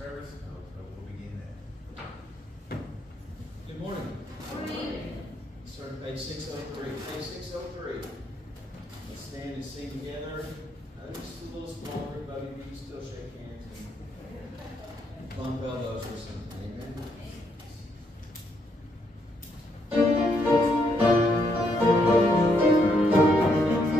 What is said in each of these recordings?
service.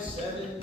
seven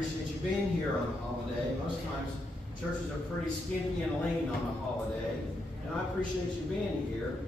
appreciate you being here on a holiday. Most times, churches are pretty skimpy and lean on a holiday. And I appreciate you being here.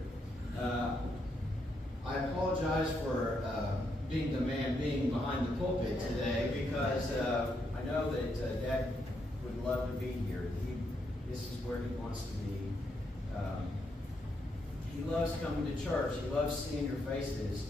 Uh, I apologize for uh, being the man being behind the pulpit today because uh, I know that uh, Dad would love to be here. He, this is where he wants to be. Um, he loves coming to church. He loves seeing your faces.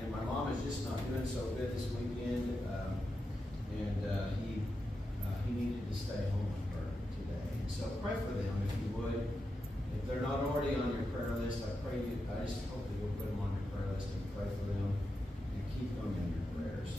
And my mom is just not doing so good this weekend. And uh, he uh, he needed to stay home with her today. So pray for them if you would. If they're not already on your prayer list, I pray you. I just hope that you'll put them on your prayer list and pray for them and keep them in your prayers.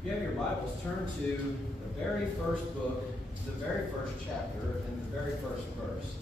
If you have your Bibles, turn to the very first book, the very first chapter, and the very first verse.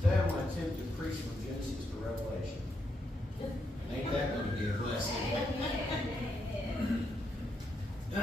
Today I'm going to attempt to preach from Genesis to Revelation. Ain't that going to be a blessing? You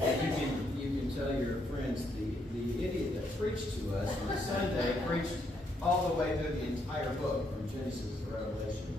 can you can tell your friends the, the idiot that preached to us on Sunday preached all the way through the entire book from Genesis to Revelation.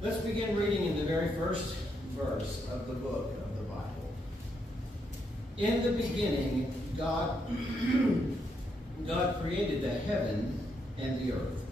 Let's begin reading in the very first verse of the book of the Bible. In the beginning, God God created the heaven and the earth.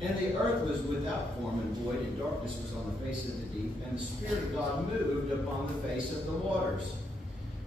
And the earth was without form and void, and darkness was on the face of the deep, and the Spirit of God moved upon the face of the waters.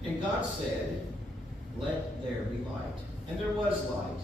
And God said, Let there be light. And there was light.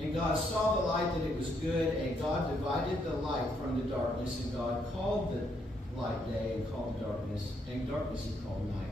And God saw the light that it was good, and God divided the light from the darkness, and God called the light day, and called the darkness, and darkness he called night.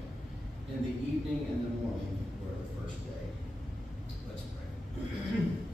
And the evening and the morning were the first day. Let's pray.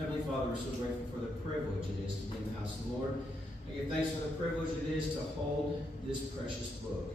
Heavenly Father, we're so grateful for the privilege it is to be in the house of the Lord. I give thanks for the privilege it is to hold this precious book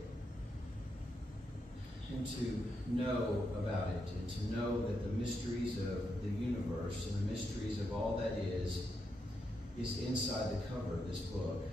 and to know about it and to know that the mysteries of the universe and the mysteries of all that is is inside the cover of this book.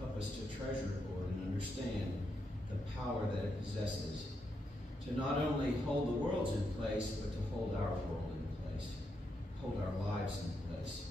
Help us to treasure it, Lord, and understand the power that it possesses to not only hold the worlds in place, but to hold our world hold our lives in place.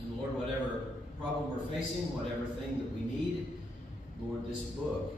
And Lord, whatever problem we're facing, whatever thing that we need, Lord, this book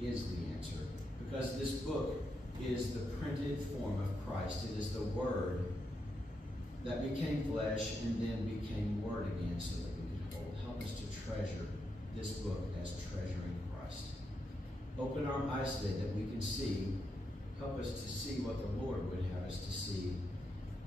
is the answer. Because this book is the printed form of Christ. It is the Word that became flesh and then became Word again so that we could hold. Help us to treasure this book as treasuring Christ. Open our eyes today that we can see. Help us to see what the Lord would have us to see.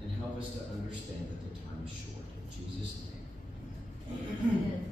And help us to understand that the time is short. In Jesus' name.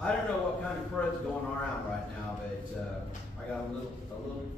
I don't know what kind of crud's going around right now, but uh, I got a little, a little,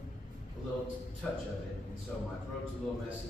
a little touch of it, and so my throat's a little messy.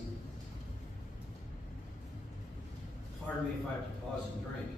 Pardon me if I have to pause and drink.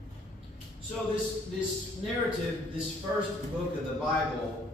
so this this narrative, this first book of the Bible,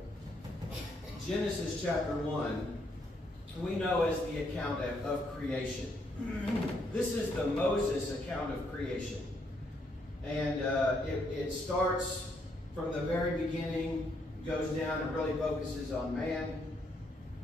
Genesis chapter one, we know as the account of, of creation. This is the Moses account of creation. And uh, it, it starts from the very beginning, goes down, and really focuses on man.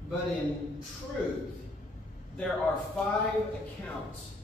But in truth, there are five accounts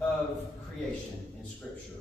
of creation in Scripture.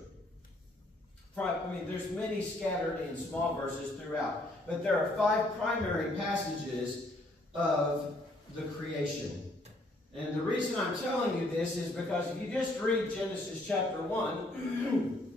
I mean, there's many scattered in small verses throughout, but there are five primary passages of the creation. And the reason I'm telling you this is because if you just read Genesis chapter 1,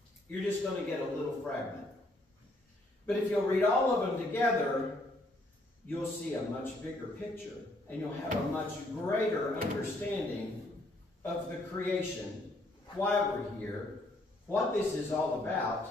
you're just going to get a little fragment. But if you'll read all of them together, you'll see a much bigger picture. And you'll have a much greater understanding of the creation, why we're here, what this is all about.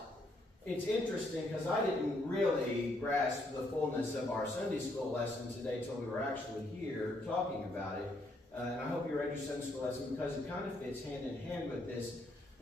It's interesting because I didn't really grasp the fullness of our Sunday school lesson today till we were actually here talking about it. Uh, and I hope you read your Sunday school lesson because it kind of fits hand in hand with this.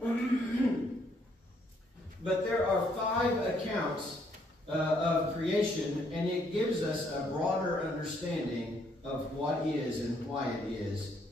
but there are five accounts uh, of creation, and it gives us a broader understanding of what is and why it is.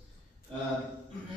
Uh,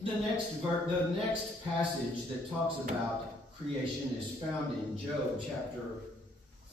the next the next passage that talks about creation is found in Job chapter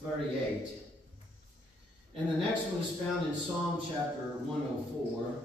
38. And the next one is found in Psalm chapter 104.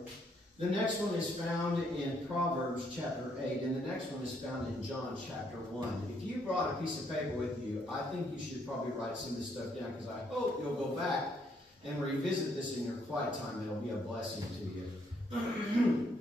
The next one is found in Proverbs chapter 8. And the next one is found in John chapter 1. If you brought a piece of paper with you, I think you should probably write some of this stuff down because I hope you'll go back and revisit this in your quiet time. It'll be a blessing to you.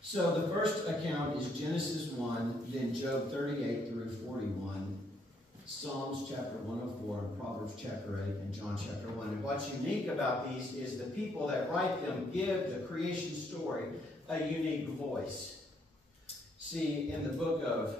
so the first account is Genesis 1, then Job 38 through 41. Psalms chapter 104 and Proverbs chapter 8 and John chapter 1. And what's unique about these is the people that write them give the creation story a unique voice. See, in the book of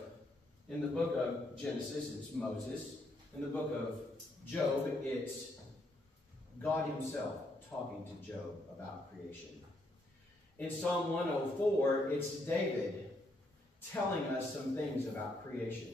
in the book of Genesis, it's Moses. In the book of Job, it's God himself talking to Job about creation. In Psalm 104, it's David telling us some things about creation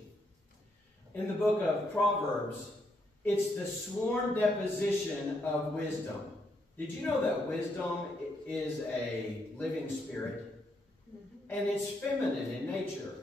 in the book of Proverbs, it's the sworn deposition of wisdom. Did you know that wisdom is a living spirit? Mm-hmm. And it's feminine in nature.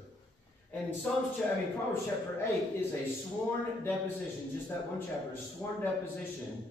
And Psalms, I mean, Proverbs chapter 8 is a sworn deposition, just that one chapter, a sworn deposition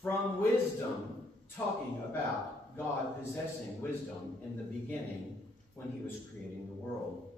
from wisdom talking about God possessing wisdom in the beginning when he was creating the world.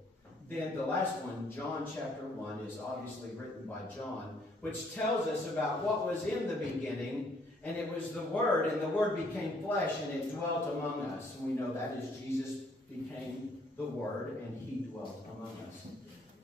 Then the last one, John chapter 1, is obviously written by John, which tells us about what was in the beginning, and it was the Word, and the Word became flesh, and it dwelt among us. And we know that is Jesus became the Word, and He dwelt among us.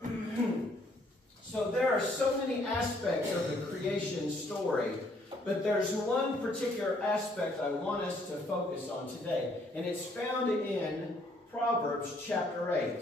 so there are so many aspects of the creation story, but there's one particular aspect I want us to focus on today, and it's found in Proverbs chapter 8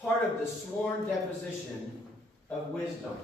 part of the sworn deposition of wisdom.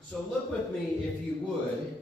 So look with me, if you would.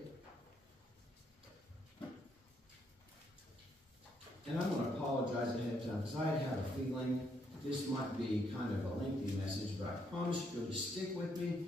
And I'm going to apologize ahead of time because I had a feeling this might be kind of a lengthy message, but I promise you to stick with me.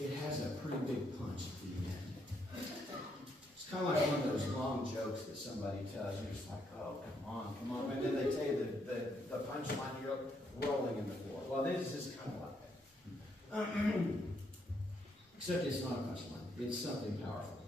It has a pretty big punch at the end. Kind of like one of those long jokes that somebody tells you. It's like, oh, come on, come on. And then they tell you the, the, the punchline. You're rolling in the floor. Well, this is kind of like that. Except it's not a punchline. It's something powerful.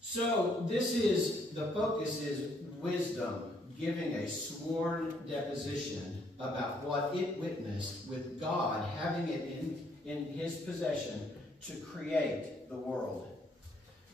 So this is, the focus is wisdom giving a sworn deposition about what it witnessed with God having it in, in his possession to create the world.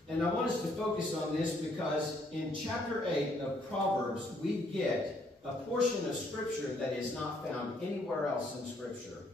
And I want us to focus on this because in chapter 8 of Proverbs, we get a portion of Scripture that is not found anywhere else in Scripture.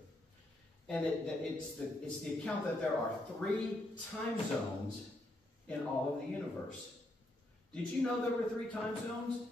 And it, it's, the, it's the account that there are three time zones in all of the universe. Did you know there were three time zones?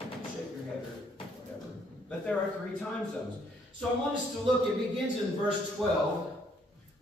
Shake your head or whatever. But there are three time zones. So I want us to look, it begins in verse 12,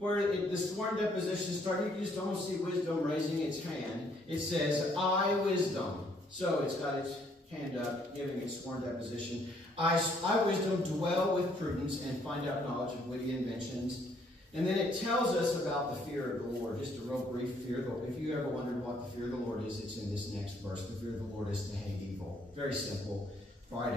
where the sworn deposition started. You just almost see wisdom raising its hand. It says, I, wisdom. So it's got its hand up, giving its sworn deposition. I, I, wisdom, dwell with prudence and find out knowledge of witty inventions. And then it tells us about the fear of the Lord. Just a real brief fear. If you ever wondered what the fear of the Lord is, it's in this next verse. The fear of the Lord is to hate evil. Very simple. Pride,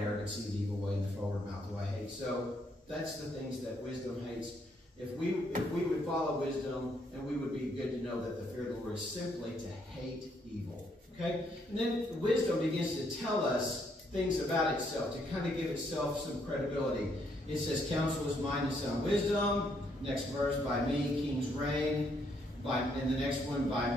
arrogance, the evil way, in the forward mouth do I hate. So that's the things that wisdom hates. If we if we would follow wisdom, and we would be good to know that the fear of the Lord is simply to hate evil. Okay? And then wisdom begins to tell us things about itself, to kind of give itself some credibility. It says, counsel is mine and sound wisdom. Next verse, by me, kings reign. By, and the next one, by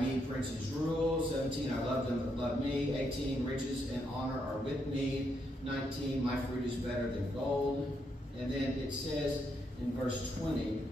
me, princes rule. 17, I love them that love me. 18, riches and honor are with me. 19, my fruit is better than gold. And then it says in verse 20,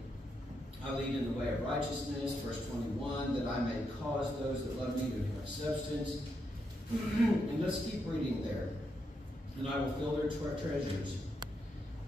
I lead in the way of righteousness. Verse 21, that I may cause those that love me to have substance. and let's keep reading there. And I will fill their tre treasures.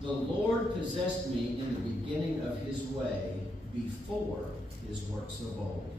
The Lord possessed me in the beginning of his way before his works of old.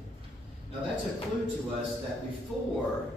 Now that's a clue to us that before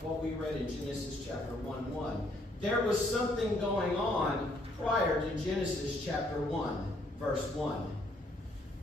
what we read in Genesis chapter 1 1, there was something going on prior to Genesis chapter 1, verse 1.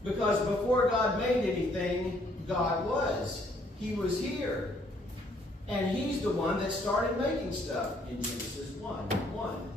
Because before God made anything, God was. He was here. And he's the one that started making stuff in Genesis 1. 1.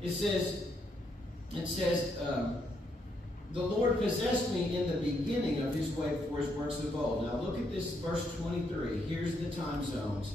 It says, it says, um, the Lord possessed me in the beginning of his way before his works of old. Now look at this verse 23. Here's the time zones.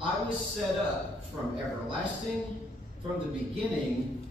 I was set up from everlasting, from the beginning,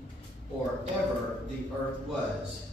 or ever the earth was.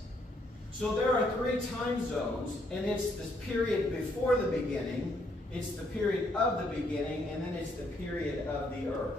So there are three time zones, and it's this period before the beginning, it's the period of the beginning, and then it's the period of the earth.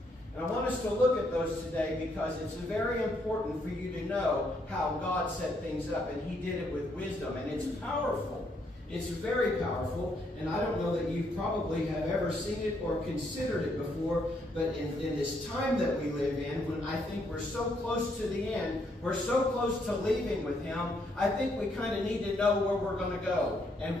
And I want us to look at those today because it's very important for you to know how God set things up, and He did it with wisdom, and it's powerful. It's very powerful, and I don't know that you probably have ever seen it or considered it before, but in, in this time that we live in, when I think we're so close to the end, we're so close to leaving with Him, I think we kind of need to know where we're going to go and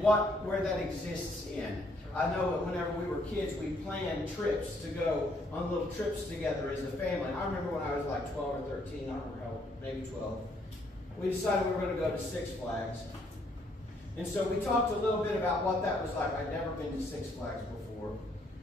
what where that exists in. I know that whenever we were kids, we planned trips to go on little trips together as a family. I remember when I was like 12 or 13, I don't remember how, maybe 12. We decided we were going to go to Six Flags. And so we talked a little bit about what that was like. I'd never been to Six Flags before.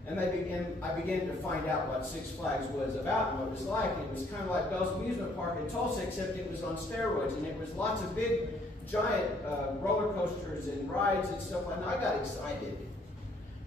And they began, I began to find out what Six Flags was about and what it was like. It was kind of like Bell's Amusement Park in Tulsa, except it was on steroids. And it was lots of big, giant uh, roller coasters and rides and stuff like that. I got excited.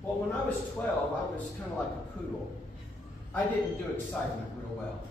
Well, when I was 12, I was kind of like a poodle. I didn't do excitement real well.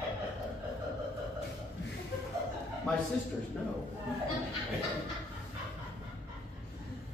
My sisters know.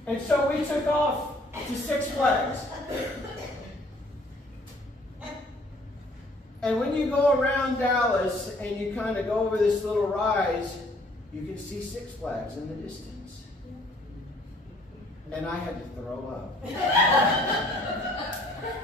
and so we took off to Six Flags. And when you go around Dallas and you kind of go over this little rise, you can see Six Flags in the distance. And I had to throw up.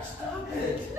Stop it.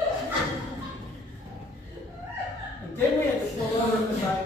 And then we had to pull over because I,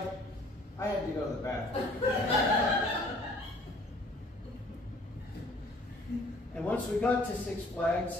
I had to go to the bathroom. And once we got to Six Flags,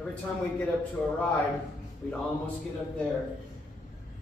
every time we'd get up to a ride, we'd almost get up there.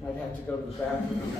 And I'd have to go to the bathroom.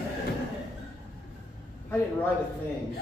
I didn't ride a thing.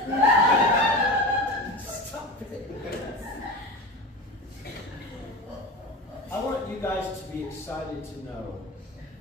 Stop it. I want you guys to be excited to know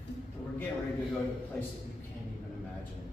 that we're getting ready to go to a place that you can't even imagine.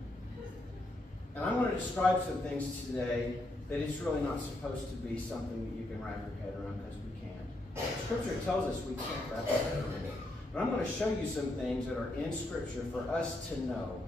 And I'm going to describe some things today that it's really not supposed to be something that you can wrap your head around because we can't. Scripture tells us we can't wrap our head around it. But I'm going to show you some things that are in Scripture for us to know.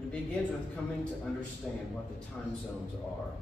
It begins with coming to understand what the time zones are.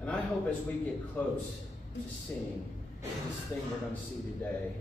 And I hope as we get close to seeing this thing we're going to see today,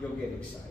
you'll get excited.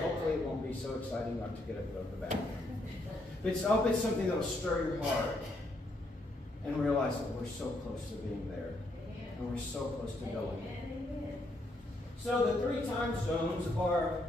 Hopefully, it won't be so exciting not to get up and go to the bathroom. But I hope it's something that will stir your heart and realize that we're so close to being there. And we're so close to going. So, the three time zones are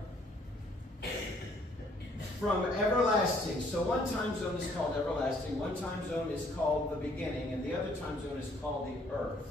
from everlasting. So, one time zone is called everlasting, one time zone is called the beginning, and the other time zone is called the earth.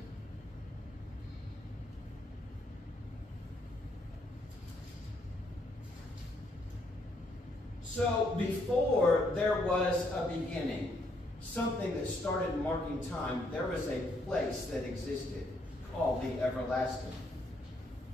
so, before there was a beginning, something that started marking time, there was a place that existed called the everlasting.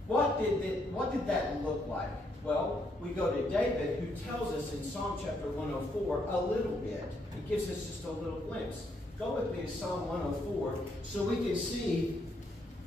What did, it, what did that look like? Well, we go to David, who tells us in Psalm chapter 104 a little bit. He gives us just a little glimpse. Go with me to Psalm 104 so we can see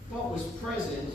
what was present.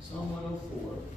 Psalm 104.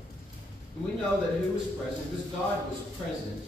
And we know that who was present? Because God was present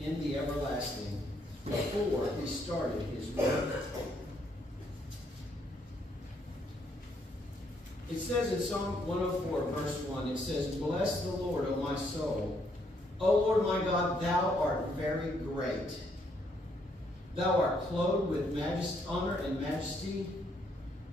in the everlasting before he started his work. It says in Psalm 104, verse 1, it says, Bless the Lord, O my soul. O Lord my God, thou art very great. Thou art clothed with majesty, honor and majesty,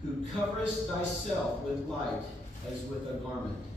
who coverest thyself with light as with a garment.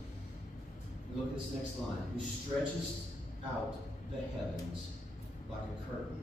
Look at this next line. Who stretches out the heavens like a curtain.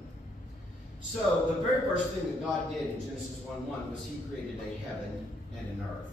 So, the very first thing that God did in Genesis 1 1 was He created a heaven and an earth.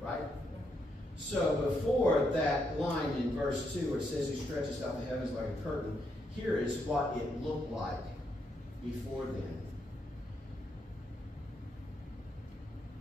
Right? So, before that line in verse 2 where it says He stretches out the heavens like a curtain, here is what it looked like before then.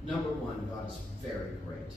Number one, God is very great.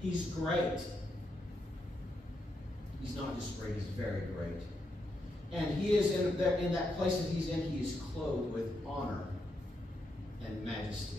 He's great. He's not just great, he's very great. And he is in that, in that place that he's in, he is clothed with honor and majesty.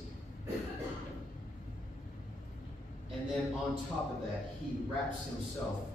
And then on top of that, he wraps himself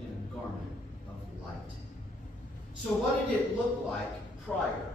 in a garment of light. So, what did it look like prior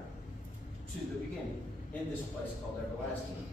to the beginning in this place called everlasting?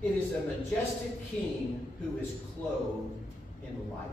It is a majestic king who is clothed in light.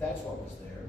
That's what was there.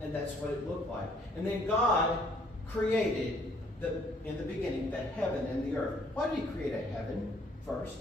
And that's what it looked like. And then God created the, in the beginning the heaven and the earth. Why did he create a heaven first?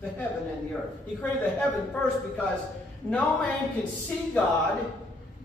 The heaven and the earth. He created the heaven first because no man can see God,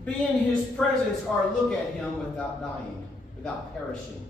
be in his presence, or look at him without dying, without perishing.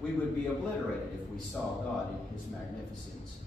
We would be obliterated if we saw God in his magnificence.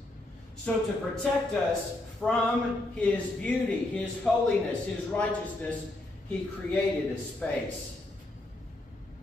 So, to protect us from his beauty, his holiness, his righteousness, he created a space,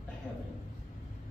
a heaven.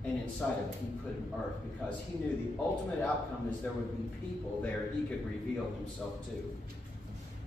And inside of it, he put an earth because he knew the ultimate outcome is there would be people there he could reveal himself to.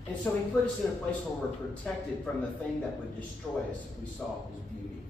And so he put us in a place where we're protected from the thing that would destroy us if we saw his beauty.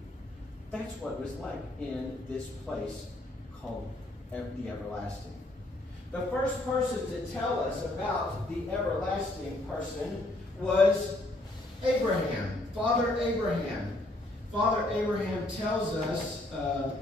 That's what it was like in this place called the everlasting. The first person to tell us about the everlasting person was Abraham, Father Abraham. Father Abraham tells us uh,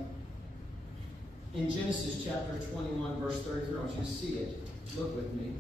in Genesis chapter 21, verse 33. I want you to see it. Look with me.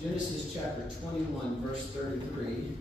Genesis chapter 21, verse 33.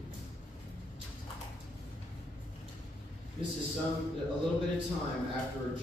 This is some a little bit of time after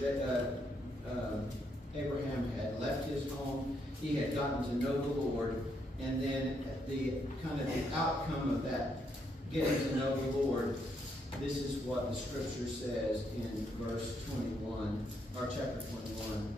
uh, uh, Abraham had left his home. He had gotten to know the Lord, and then the kind of the outcome of that getting to know the Lord. This is what the Scripture says in verse 21, or chapter 21,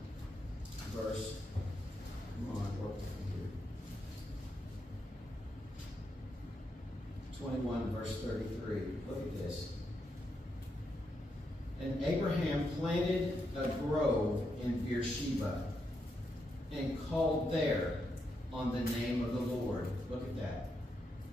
verse. Come on, work here. 21, verse 33. Look at this. And Abraham planted a grove in Beersheba and called there on the name of the Lord. Look at that.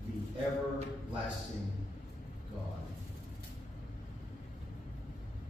The everlasting God.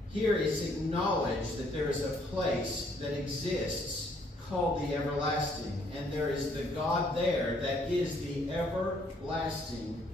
Here it's acknowledged that there is a place that exists called the everlasting. And there is the God there that is the everlasting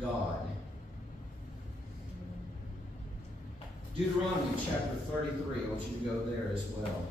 God. Deuteronomy chapter 33. I want you to go there as well.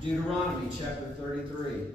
Deuteronomy chapter 33.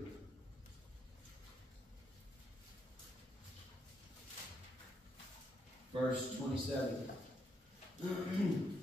Verse 27.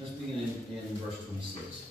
Let's begin in, in verse 26.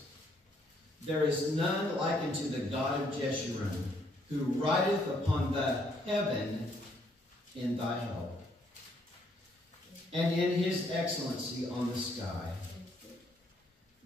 There is none like unto the God of Jeshurun, who rideth upon the heaven in thy help, and in his excellency on the sky.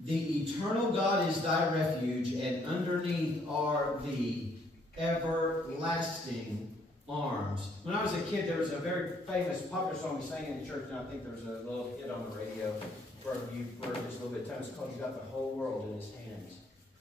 The eternal God is thy refuge, and underneath are the everlasting arms. When I was a kid, there was a very famous, popular song we sang in the church, and I think there's a little hit on the radio for you for just a little bit of time. It's called "You Got the Whole World in His Hands."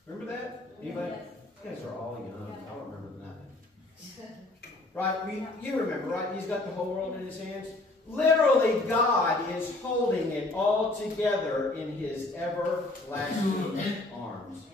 Remember that? Anybody? You guys are all young. I don't remember that. Right? We, you remember, right? He's got the whole world in his hands. Literally, God is holding it all together in his everlasting arms.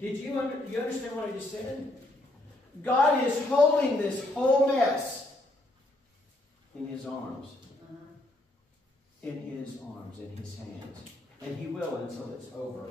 Did you, under, you understand what I just said? God is holding this whole mess in his arms. Uh-huh. In his arms, in his hands. And he will until it's over.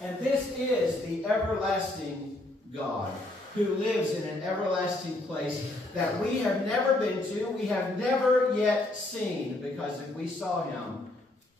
And this is the everlasting God who lives in an everlasting place that we have never been to, we have never yet seen, because if we saw him,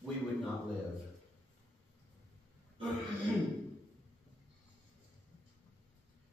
we would not live.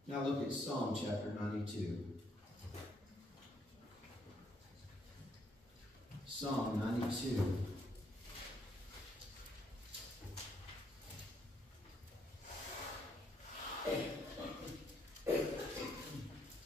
now look at Psalm chapter 92. Psalm 92.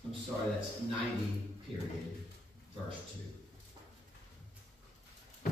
I'm sorry, that's 90, period, verse 2.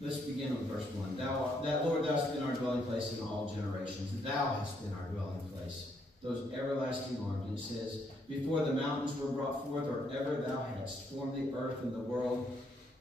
Let's begin with verse 1. Thou, that Lord, thou hast been our dwelling place in all generations. Thou hast been our dwelling place. those everlasting arms. And it says, Before the mountains were brought forth, or ever thou hadst formed the earth and the world,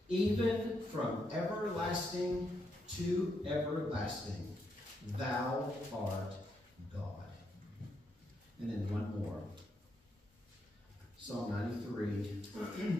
even from everlasting to everlasting, thou art God. And then one more. Psalm 93.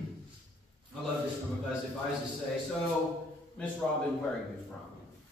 I love this one because if I was to say, so, Miss Robin, where are you from?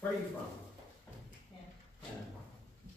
Where are you from? Karen.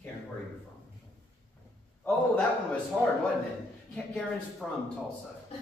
Karen, where are you from? Oh, that one was hard, wasn't it? Karen's from Tulsa.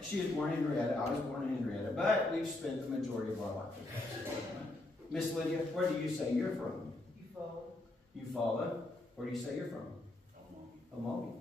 She was born in Henrietta. I was born in Henrietta. But we've spent the majority of our life in Tulsa. Miss Lydia, where do you say you're from? Eufaula. Where do you say you're from? Omogi.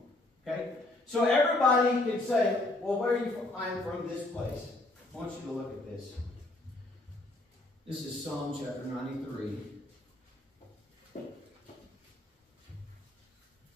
Okay? So everybody can say, well, where are you from? I'm from this place. I want you to look at this. This is Psalm chapter 93.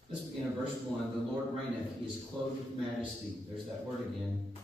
Let's begin in verse 1. The Lord reigneth, he is clothed with majesty. There's that word again.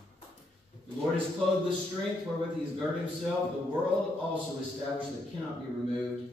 The Lord is clothed with strength, wherewith he has girded himself. The world also established that cannot be removed.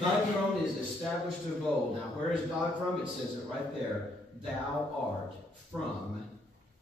Thy throne is established of old. Now, where is God from? It says it right there. Thou art from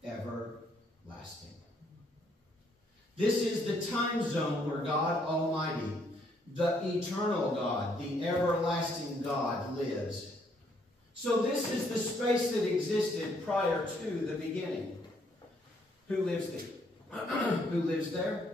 everlasting. This is the time zone where God Almighty, the eternal God, the everlasting God, lives. So this is the space that existed prior to the beginning. Who lives there? Who lives there?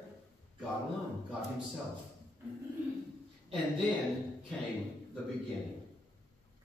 God alone, God Himself. And then came the beginning.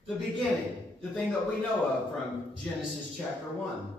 The beginning, the thing that we know of from Genesis chapter 1.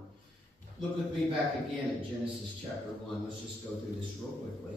Look with me back again at Genesis chapter 1. Let's just go through this real quickly.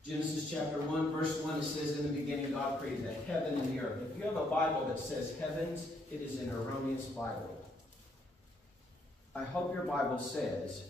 Genesis chapter 1, verse 1, it says, In the beginning God created the heaven and the earth. If you have a Bible that says heavens, it is an erroneous Bible. I hope your Bible says,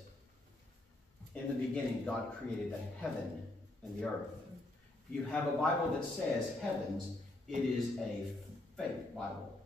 In the beginning God created the heaven and the earth. You have a Bible that says heavens, it is a fake Bible.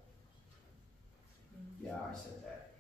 Yeah, I said that.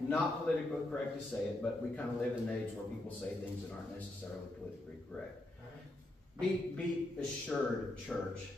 Not politically correct to say it, but we kind of live in an age where people say things that aren't necessarily politically correct. Be, be assured, church,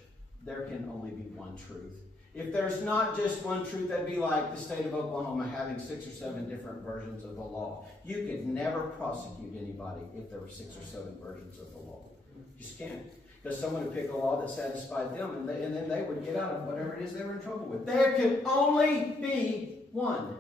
there can only be one truth. If there's not just one truth, that'd be like the state of Oklahoma having six or seven different versions of the law. You could never prosecute anybody if there were six or seven versions of the law. You just can't. Because someone would pick a law that satisfied them, and, they, and then they would get out of whatever it is they were in trouble with. There can only be one.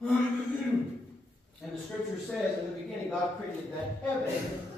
and the scripture says in the beginning, God created the heaven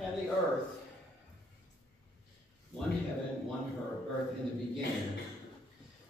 and the earth. One heaven, one earth in the beginning.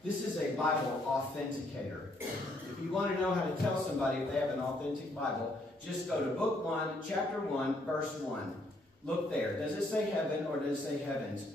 This is a Bible authenticator. If you want to know how to tell somebody if they have an authentic Bible, just go to book 1, chapter 1, verse 1. Look there. Does it say heaven or does it say heavens?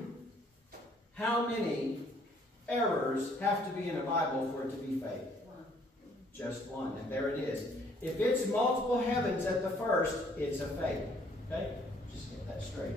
how many errors have to be in a Bible for it to be fake? Just one. And there it is. If it's multiple heavens at the first, it's a fake. Okay? Just get that straight.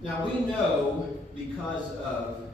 now we know because of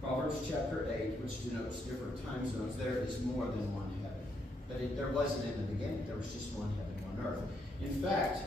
Proverbs chapter 8, which denotes different time zones, there is more than one. But it, there wasn't in the beginning. There was just one heaven, one earth. In fact,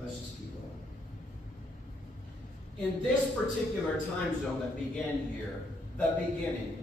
let's just keep going. In this particular time zone that began here, the beginning,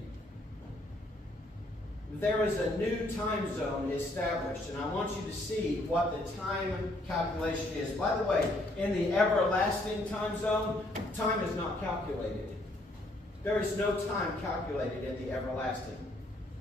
there is a new time zone established, and I want you to see what the time calculation is. By the way, in the everlasting time zone, time is not calculated. There is no time calculated in the everlasting.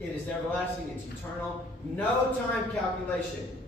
It is everlasting, it's eternal, no time calculation.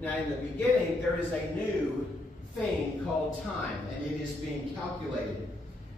Now, in the beginning, there is a new thing called time, and it is being calculated.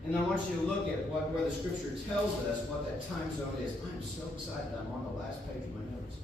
And I want you to look at what, where the scripture tells us what that time zone is. I'm so excited I'm on the last page of my notes.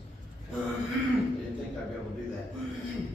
I didn't think I'd be able to do that.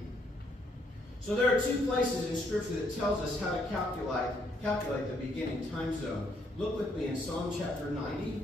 so there are two places in scripture that tells us how to calculate, calculate the beginning time zone. Look with me in Psalm chapter 90,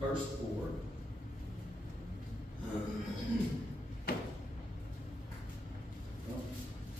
verse 4. Uh, well,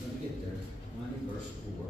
let me get there. 90, verse 4.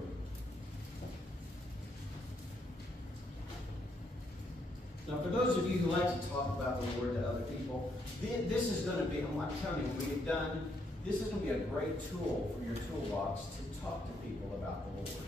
Now, for those of you who like to talk talk about the Lord to other people. This is going to be, I'm telling you, we've done, this is going to be a great tool for your toolbox to talk to people about the Lord.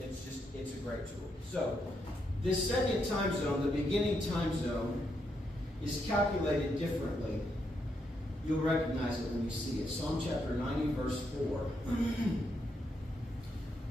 It's just, it's a great tool. So, this second time zone, the beginning time zone, is calculated differently. You'll recognize it when you see it. Psalm chapter 90, verse 4.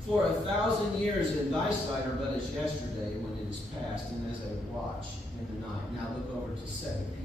For a thousand years in thy sight are but as yesterday when it is past, and as a watch in the night. Now look over to 2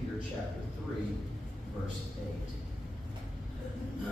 Peter chapter 3, verse 8.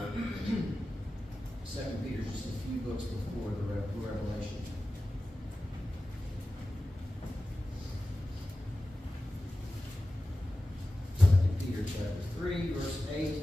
2 Peter just a few books before the Revelation. Second Peter chapter 3, verse 8.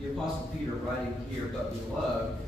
the Apostle Peter writing here, but beloved,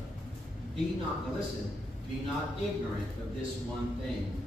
be not, listen, be not ignorant of this one thing,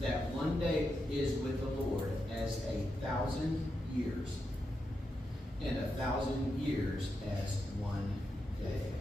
that one day is with the Lord as a thousand years, and a thousand years as one day.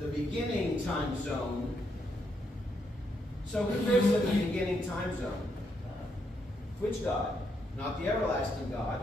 The beginning time zone. So who lives in the beginning time zone? Which God? Not the everlasting God,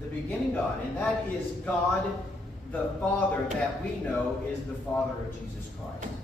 the beginning God, and that is God the Father that we know is the Father of Jesus Christ.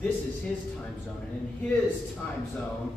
This is his time zone, and in his time zone,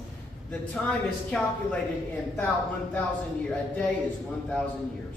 the time is calculated in 1,000 years. A day is 1,000 years,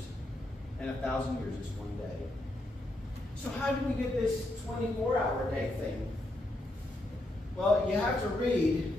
and a thousand years is one day. So how do we get this 24-hour day thing? Well, you have to read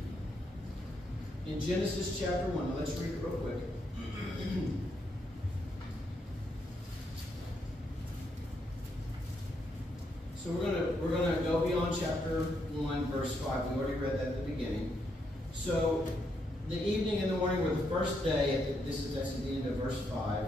in Genesis chapter 1. Now let's read it real quick. So we're gonna we're gonna go beyond chapter one, verse five. We already read that at the beginning. So the evening and the morning were the first day. This is that's at the end of verse five.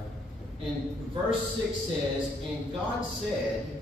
And verse six says, "And God said,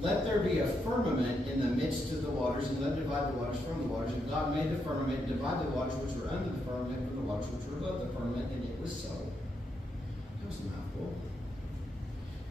Let there be a firmament in the midst of the waters, and let it divide the waters from the waters. And God made the firmament, and divided the waters which were under the firmament from the waters which were above the firmament, and it was so." That was a mouthful.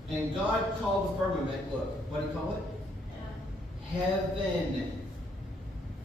And God called the firmament, look, what do you call it? heaven.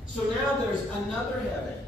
So now there's another heaven.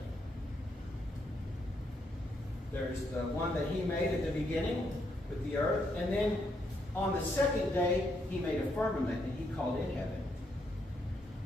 There's the one that he made at the beginning with the earth. And then on the second day, he made a firmament and he called it heaven.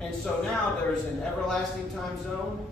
And so now there's an everlasting time zone,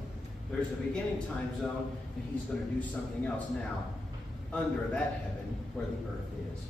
there's a beginning time zone, and he's going to do something else now under that heaven where the earth is.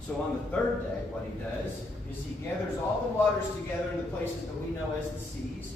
So on the third day, what he does is he gathers all the waters together in the places that we know as the seas,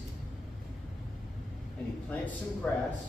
and he plants some grass,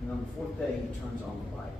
and on the fourth day he turns on the light.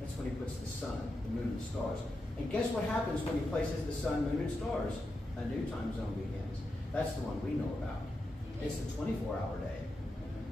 That's when he puts the sun, the moon, and the stars. And guess what happens when he places the sun, moon, and stars? A new time zone begins. That's the one we know about. It's the 24-hour day.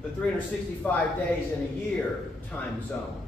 The 365 days in a year time zone.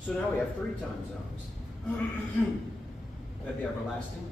So now we have three time zones. we have the everlasting,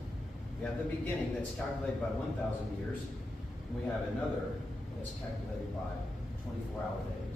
we have the beginning that's calculated by 1,000 years, and we have another that's calculated by 24 hour days.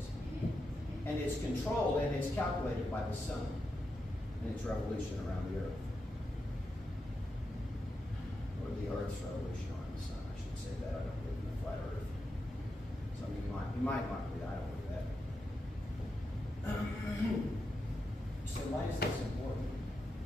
And it's controlled and it's calculated by the sun and its revolution around the earth. Or the earth's revolution around the sun. I should say that. I don't believe in the flat earth. Some of you might, you might not believe I don't believe that. So why is this important?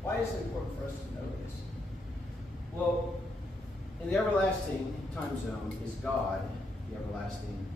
Why is it important for us to know this? Well, in the everlasting time zone is God, the everlasting.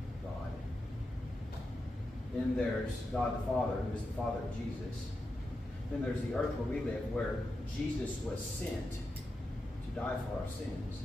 Then there's God the Father, who is the Father of Jesus. Then there's the earth where we live, where Jesus was sent to die for our sins.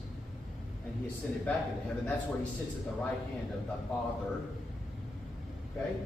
And he ascended back into heaven. That's where he sits at the right hand of the Father. Okay?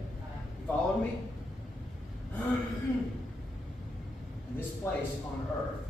Follow me? in this place on earth,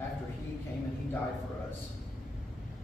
after he came and he died for us,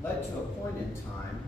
led to a point in time,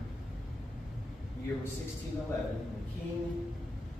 the year was 1611, when King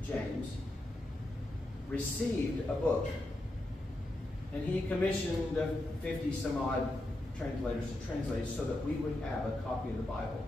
James received a book. And he commissioned 50 some odd translators to translate so that we would have a copy of the Bible.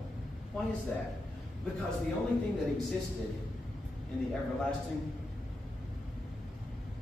Why is that? Because the only thing that existed in the everlasting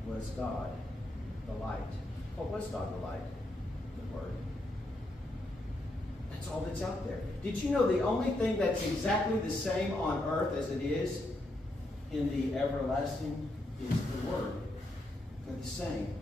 was God the light. What was God the light? The Word. That's all that's out there. Did you know the only thing that's exactly the same on earth as it is in the everlasting is the Word? They're the same.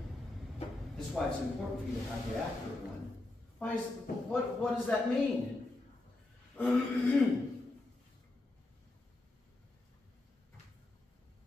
That's why it's important for you to have the accurate one. Why is what what does that mean?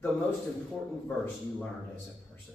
the most important verse you learned as a person.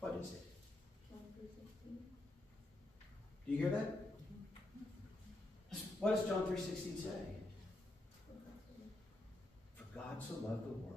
What is it? Do you hear that? What does John 3.16 say? For God so loved the world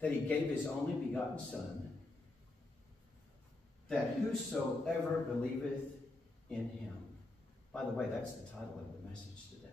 that he gave his only begotten Son, that whosoever believeth in him. By the way, that's the title of the message today.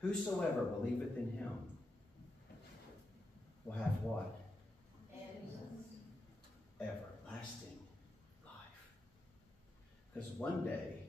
Whosoever believeth in him will have what? Everlasting life. Because one day,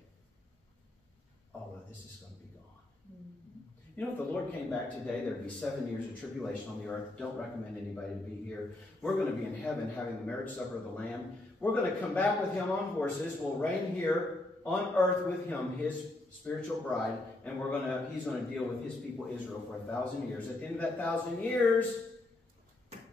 all of this is going to be gone. Mm-hmm. You know, if the Lord came back today, there'd be seven years of tribulation on the earth. Don't recommend anybody to be here. We're going to be in heaven having the marriage supper of the Lamb. We're going to come back with him on horses. We'll reign here on earth with him, his spiritual bride, and we're going to, he's going to deal with his people Israel for a thousand years. At the end of that thousand years,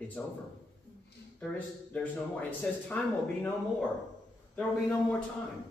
it's over. Mm-hmm. There is there's no more. It says time will be no more. There will be no more time.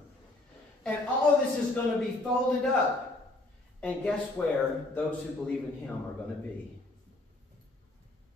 And all this is going to be folded up. And guess where those who believe in him are going to be?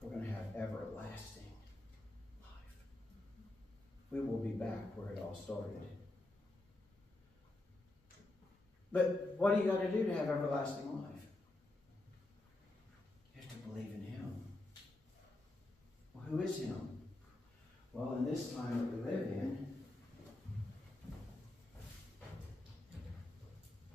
We're going to have everlasting life. We will be back where it all started. But what do you got to do to have everlasting life? You have to believe in him. Well, who is him? Well, in this time that we live in,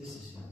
this is him.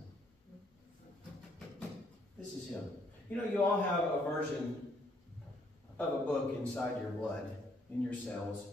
This is him. You know, you all have a version of a book inside your blood, in your cells.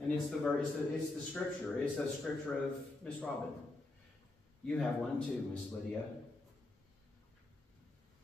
And it's the it's the, it's the scripture. It's the scripture of Miss Robin. You have one too, Miss Lydia.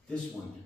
This one.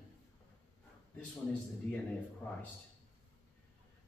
This one is the DNA of Christ.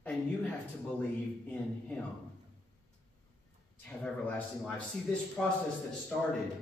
And you have to believe in him to have everlasting life. See, this process that started,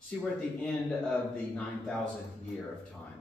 see, we're at the end of the 9,000th year of time.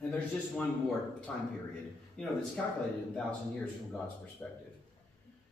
And there's just one more time period, you know, that's calculated in 1,000 years from God's perspective.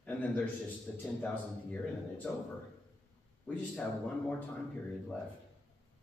And then there's just the 10,000th year, and then it's over. We just have one more time period left.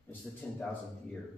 It's the 10,000th year.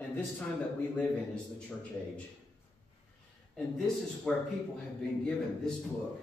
And this time that we live in is the church age. And this is where people have been given this book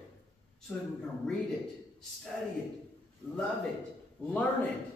so that we can read it, study it, love it, learn it.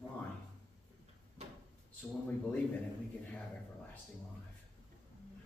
Why? So when we believe in it, we can have everlasting life.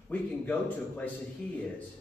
We can go to a place that He is.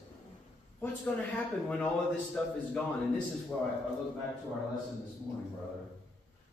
What's going to happen when all of this stuff is gone? And this is why I look back to our lesson this morning, brother.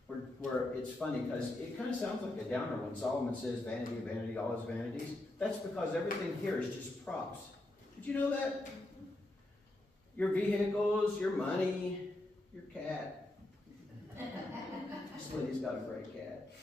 Where, where it's funny because it kind of sounds like a downer when Solomon says vanity, vanity, all is vanities. That's because everything here is just props. Did you know that? Your vehicles, your money, your cat. Smitty's got a great cat.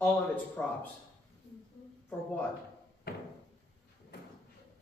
All of it's props. Mm-hmm. For what?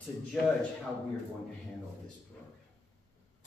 To judge how we are going to handle this book.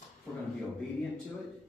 If we're going to be obedient to it,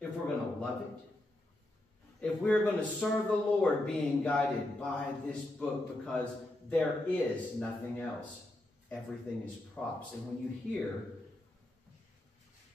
if we're going to love it, if we're going to serve the Lord being guided by this book because there is nothing else. Everything is props. And when you hear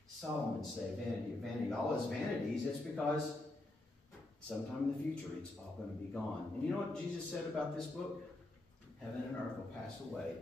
Solomon say vanity of vanity, all his vanities, it's because sometime in the future it's all going to be gone. And you know what Jesus said about this book? Heaven and earth will pass away,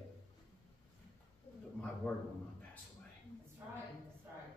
but my word will not pass away. That's right. That's right.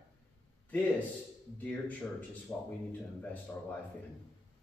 This, dear church, is what we need to invest our life in.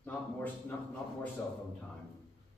Not more, not, not more cell phone time,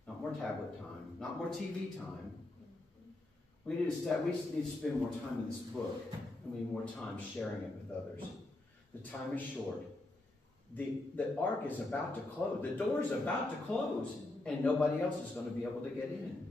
not more tablet time, not more TV time. We need, to we need to spend more time in this book, and we need more time sharing it with others. The time is short. The, the ark is about to close. The door is about to close, and nobody else is going to be able to get in.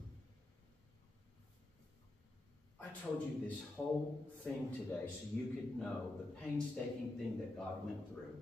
I told you this whole thing today so you could know the painstaking thing that God went through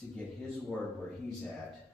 to get his word where he's at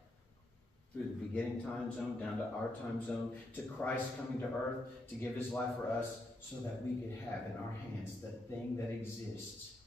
through the beginning time zone down to our time zone, to Christ coming to earth to give his life for us so that we could have in our hands the thing that exists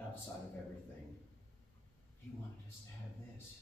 outside of everything. He wanted us to have this.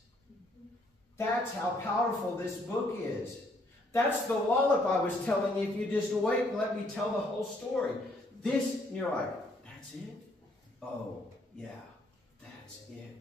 That's how powerful this book is. That's the wallop I was telling you. If you just wait and let me tell the whole story. This, and you're like, that's it? Oh, yeah, that's it.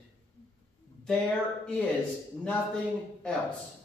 There is nothing else.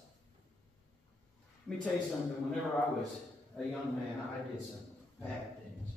Let me tell you something. Whenever I was a young man, I did some bad things.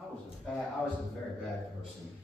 I was a bad, I was a very bad person.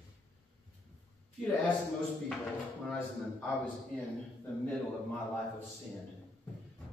If you'd asked most people when I was in the, I was in the middle of my life of sin,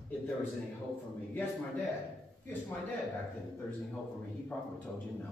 if there was any hope for me. Yes, my dad. Yes, my dad back then, if there was any hope for me, he probably told you no.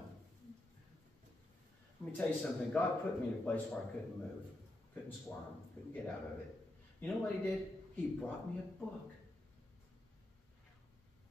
Let me tell you something. God put me in a place where I couldn't move, couldn't squirm, couldn't get out of it. You know what he did? He brought me a book.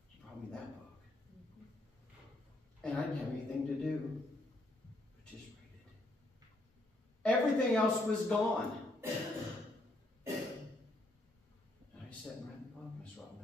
He brought me that book. And I didn't have anything to do but just read it. Everything else was gone. and I sat and read the book, Miss Robin.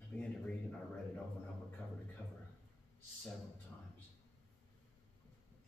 I began to read and I read it over and over, cover to cover, several times.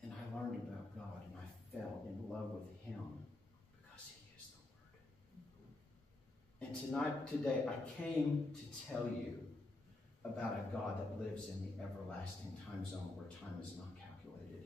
And I learned about God and I fell in love with Him because He is the Tonight, today, I came to tell you about a God that lives in the everlasting time zone where time is not calculated.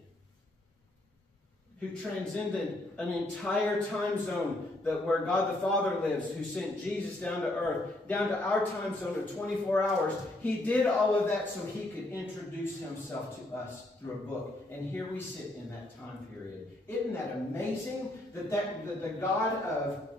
Who transcended an entire time zone that where God the Father lives, who sent Jesus down to earth, down to our time zone of 24 hours. He did all of that so he could introduce himself to us through a book. And here we sit in that time period. Isn't that amazing that, that, that the God of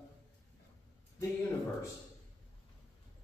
the universe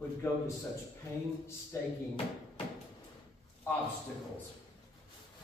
would go to such painstaking obstacles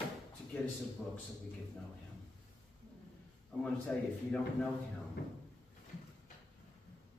to get us a book so we could know him. I'm going to tell you, if you don't know him,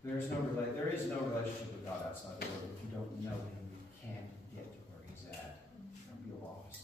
there is no rela- there is no relationship with God outside the Word. If you don't know him, you can't get to where he's at. You'll be lost.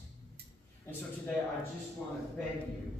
And so today I just want to beg you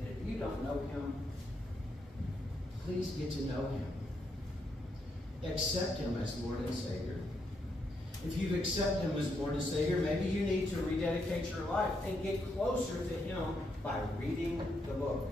that if you don't know him, please get to know him. Accept him as Lord and Savior. If you've accepted him as Lord and Savior, maybe you need to rededicate your life and get closer to him by reading the book.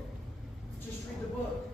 Just read the book.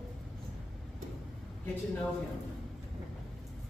Get to know him.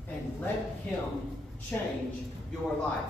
And let him change your life.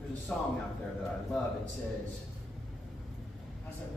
There's a song out there that I love. It says, how's that?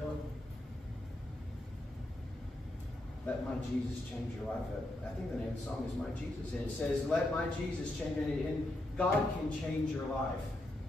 Let my Jesus change your life. I think the name of the song is My Jesus. And it says, Let my Jesus change it. And God can change your life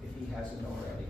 if He hasn't already.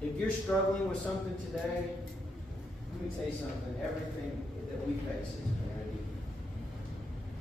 If you're struggling with something today, let me tell you something. Everything that we face is vanity.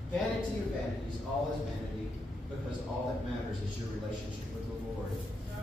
Vanity of vanities, all is vanity, because all that matters is your relationship with the Lord.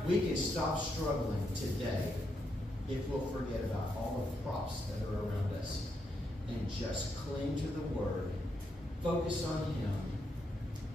We can stop struggling today if we'll forget about all the props that are around us and just cling to the Word, focus on Him,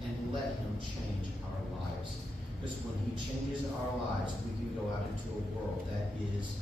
and let Him change our lives. Because when He changes our lives, we can go out into a world that is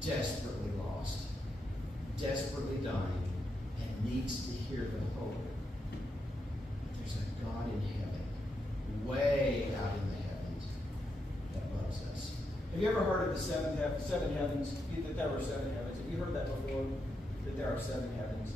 desperately lost, desperately dying, and needs to hear the hope. that There's a God in heaven, way out in the heavens, that loves us. Have you ever heard of the seven, seven heavens? That there were seven heavens. Have you heard that before? That there are seven heavens.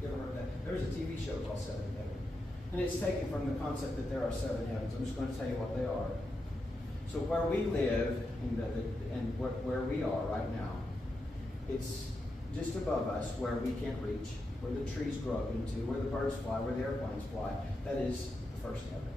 You ever heard that? There was a TV show called Seven Heavens. And it's taken from the concept that there are seven heavens. I'm just going to tell you what they are. So where we live and, the, and where we are right now, it's just above us where we can't reach, where the trees grow up into, where the birds fly, where the airplanes fly. That is the first heaven.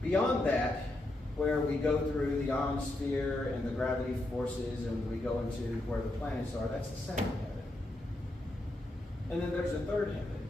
Beyond that, where we go through the ionosphere and the gravity forces and we go into where the planets are, that's the second heaven. And then there's a third heaven.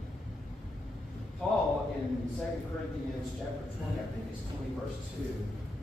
Paul in 2 Corinthians chapter 20, I think it's 20 verse 2.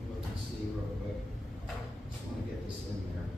Look and see real quick. Just want to get this in there.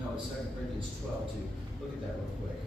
No, it's 2 Corinthians 12 2. Look at that real quick.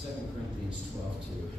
2 Corinthians 12 2.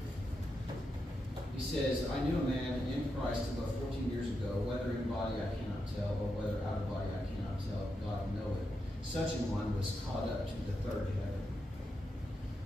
He says, I knew a man in Christ about 14 years ago, whether in body I cannot tell, or whether out of body I cannot tell, God knoweth. Such an one was caught up to the third heaven.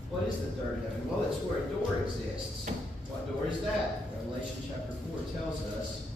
What is the third heaven? Well, it's where a door exists. What door is that? Revelation chapter 4 tells us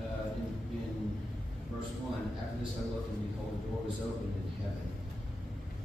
uh, in, in verse 1 After this I looked, and behold, a door was opened in heaven.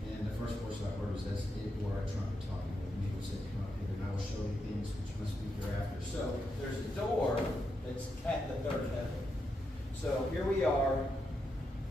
And the first voice I heard was as it were a trumpet talking with me. It said, Come up here, and I will show you things which must be hereafter. So there's a door that's at the third heaven. So here we are.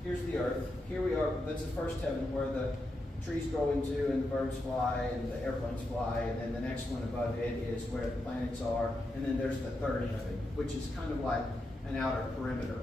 Here's the earth. Here we are. That's the first heaven where the trees grow into and the birds fly and the airplanes fly. And then the next one above it is where the planets are. And then there's the third heaven, which is kind of like an outer perimeter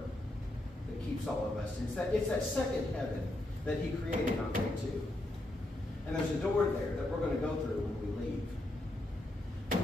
that keeps all of us. It's that, it's that second heaven that he created on day two. And there's a door there that we're going to go through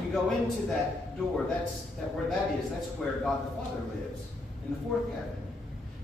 you go into that door, that's that where that is, that's where God the Father lives, in the fourth heaven.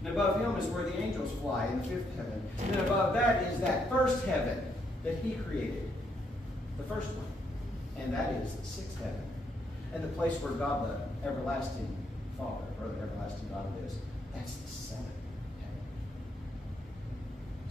And above him is where the angels fly in the fifth heaven. And then above that is that first heaven that he created. The first one. And that is the sixth heaven. And the place where God the everlasting Father, or the everlasting God lives. That's the seventh heaven.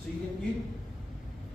So you can you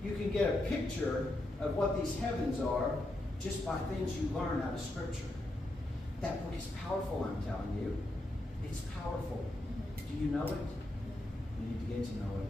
you can get a picture of what these heavens are just by things you learn out of Scripture. That book is powerful, I'm telling you. It's powerful. Mm-hmm. Do you know it? You need to get to know it.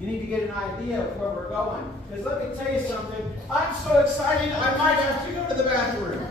You need to get an idea of where we're going. Because let me tell you something. I'm so excited I might have to go to the bathroom.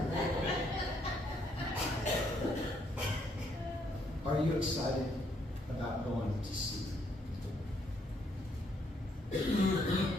Are you excited about going to see?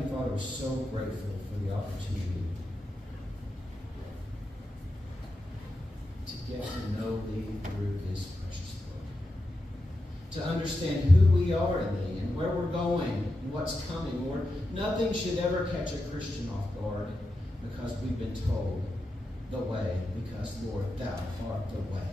Heavenly Father, we're so grateful for the opportunity to get to know Thee through this precious book. To understand who we are in Thee and where we're going and what's coming. Lord, nothing should ever catch a Christian off guard because we've been told the way, because, Lord, Thou art the way,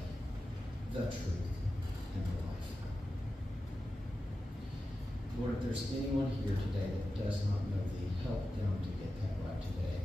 the truth, and the life. Lord, if there's anyone here today that does not know help them to get that right today.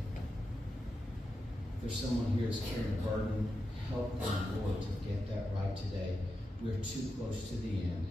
If there's someone here that's carrying a burden, help them, Lord, to get that right today. We're too close to the end.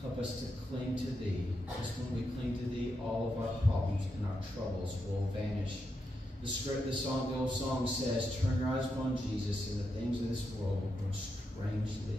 Help us to cling to Thee. Just when we cling to Thee, all of our problems and our troubles will vanish. The, script, the song, the old song says, "Turn your eyes upon Jesus, and the things of this world will grow strangely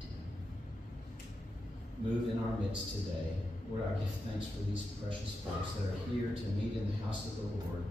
dim." Move in our midst today. Lord, I give thanks for these precious folks that are here to meet in the house of the Lord.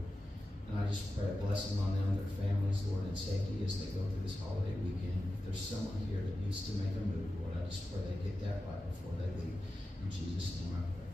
And I just pray a blessing on them, their families, Lord, and safety as they go through this holiday weekend. If there's someone here that needs to make a move, Lord, I just pray they get that right before they leave. In Jesus' name I pray.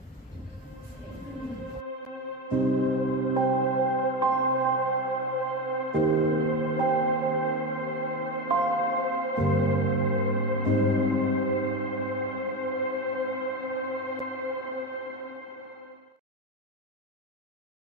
Amen.